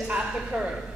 is at the curb.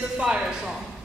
the fire song.